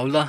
เอาล่ะ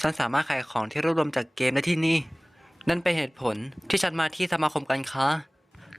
ฉันสามารถขายของที่รวบรวมจากเกมได้ที่นี่ นั่นเป็นเหตุผลที่ฉันมาที่สมาคมการค้า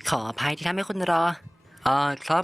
ขออภัยที่ทำให้คุณรออ่าครับ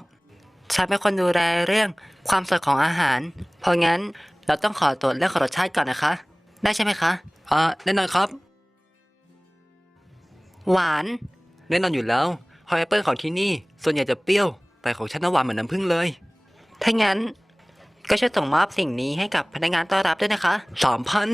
ฉันเป็นคนดูแลเรื่องความสดของอาหาร เพราะงั้นเราต้องขอตรวจเรื่องของรสชาติก่อนนะคะ ได้ใช่ไหมคะอ่าแน่นอนครับ หวานแน่นอนอยู่แล้วเพราะแอปเปิลของที่นี่ ส่วนใหญ่จะเปรี้ยว แต่ของฉันน่ะหวานเหมือนน้ำผึ้งเลย ถ้างั้น ก็ช่วยส่งมอบสิ่งนี้ให้กับพนักงานต้อนรับด้วยนะคะสามพัน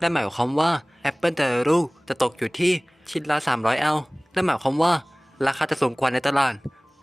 นั่นหมายความว่าแอปเปิลแต่ละลูกจะตกอยู่ที่ชิ้นละ 300 L นั่นหมายความว่าราคาจะสูงกว่าในตลาด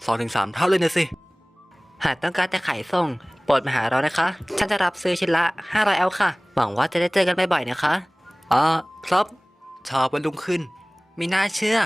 2-3 เท่าเลยนะสิ หากต้องการจะขายส่ง โปรดมาหาเรานะคะ ฉันจะรับซื้อชิ้นละ 500 L ค่ะ หวังว่าจะได้เจอกันบ่อยๆนะคะอ่าครับชอบวันรุ่งขึ้น ไม่น่าเชื่อ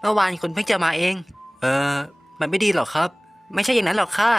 เมื่อวานคุณเพิ่งจะมาเอง เออ มันไม่ดีหรอกครับ ไม่ใช่อย่างนั้นหรอกค่ะ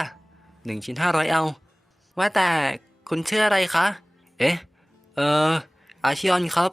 หนึ่งชิ้น500 L ว่าแต่คุณชื่ออะไรคะ เอ๊ะ เออ อาชิออนครับ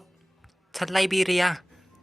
ชัดไลบีเรีย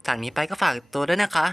จากนี้ไปก็ฝากตัวด้วยนะคะ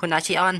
คุณอาชิออน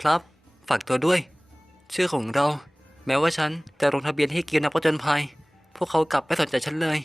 ครับ ฝากตัวด้วย ชื่อของเรา แม้ว่าฉันจะลงทะเบียนให้กิลนักผจญภัย พวกเขากลับไม่สนใจฉันเลย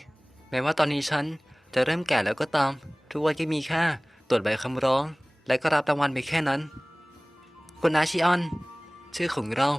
แม้ว่าตอนนี้ฉันจะเริ่มแก่แล้วก็ตาม ทุกวันก็มีแค่ตรวจใบคำร้อง และก็รับรางวัลไปแค่นั้น คุณอาชิออน ชื่อของเรา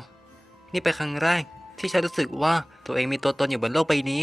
นี่เป็นครั้งแรก ที่ฉันรู้สึกว่าตัวเองมีตัวตนอยู่บนโลกใบนี้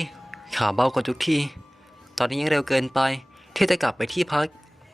ขาเบากว่าทุกที ตอนนี้ยังเร็วเกินไป ที่จะกลับไปที่พัก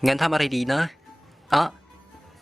งั้นทำอะไรดีนะอะ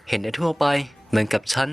เห็นได้ทั่วไป เหมือนกับฉัน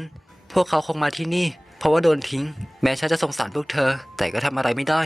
พวกเขาคงมาที่นี่ เพราะว่าโดนทิ้ง แม้ฉันจะสงสารพวกเธอ แต่ก็ทำอะไรไม่ได้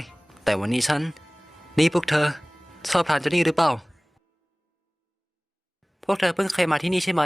แต่วันนี้ฉัน นี่พวกเธอ ชอบทานเจ้านี่หรือเปล่า พวกเธอเพิ่งเคยมาที่นี่ใช่ไหม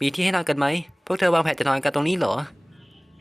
มีที่ให้นอนกันไหม พวกเธอวางแผนจะนอนกันตรงนี้เหรอ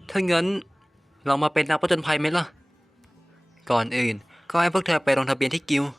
ถ้างั้น เรามาเป็นนักผจญภัยไหมล่ะ ก่อนอื่น ก็ให้พวกเธอไปลงทะเบียนที่กิลด์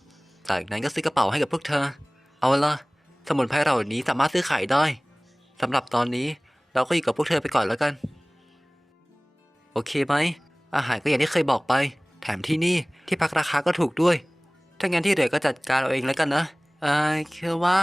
จากนั้นก็ซื้อกระเป๋าให้กับพวกเธอ เอาละสมุนไพรเหล่านี้สามารถซื้อขายได้สำหรับตอนนี้เราก็อยู่กับพวกเธอไปก่อนแล้วกัน โอเคไหม อาหารก็อย่างที่เคยบอกไป แถมที่นี่ที่พักราคาก็ถูกด้วย ถ้างั้นที่เหลือก็จัดการเอาเองแล้วกันนะเออคือว่า